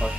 part.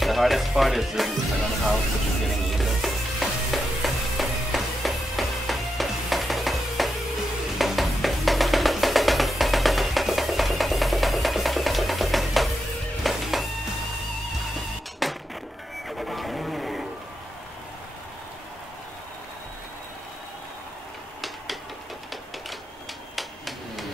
The hardest part is really depending on how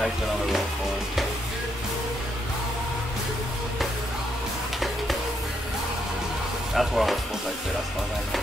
On for That's where I was supposed to exit, that's fine. I know.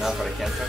Now for the cancer.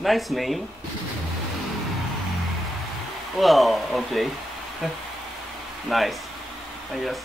Nice meme. Well, okay. nice. I guess.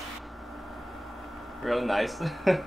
Really nice.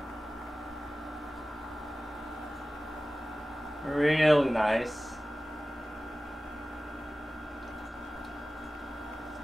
really nice.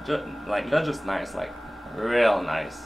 Just, like, not just nice, like, real nice.